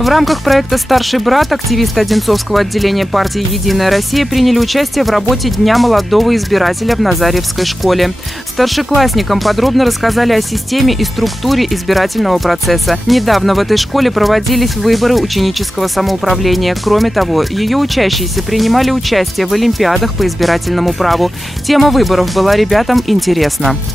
В рамках проекта «Старший брат» активисты Одинцовского отделения партии «Единая Россия» приняли участие в работе Дня молодого избирателя в Назаревской школе. Старшеклассникам подробно рассказали о системе и структуре избирательного процесса. Недавно в этой школе проводились выборы ученического самоуправления. Кроме того, ее учащиеся принимали участие в олимпиадах по избирательному праву. Тема выборов была ребятам интересна.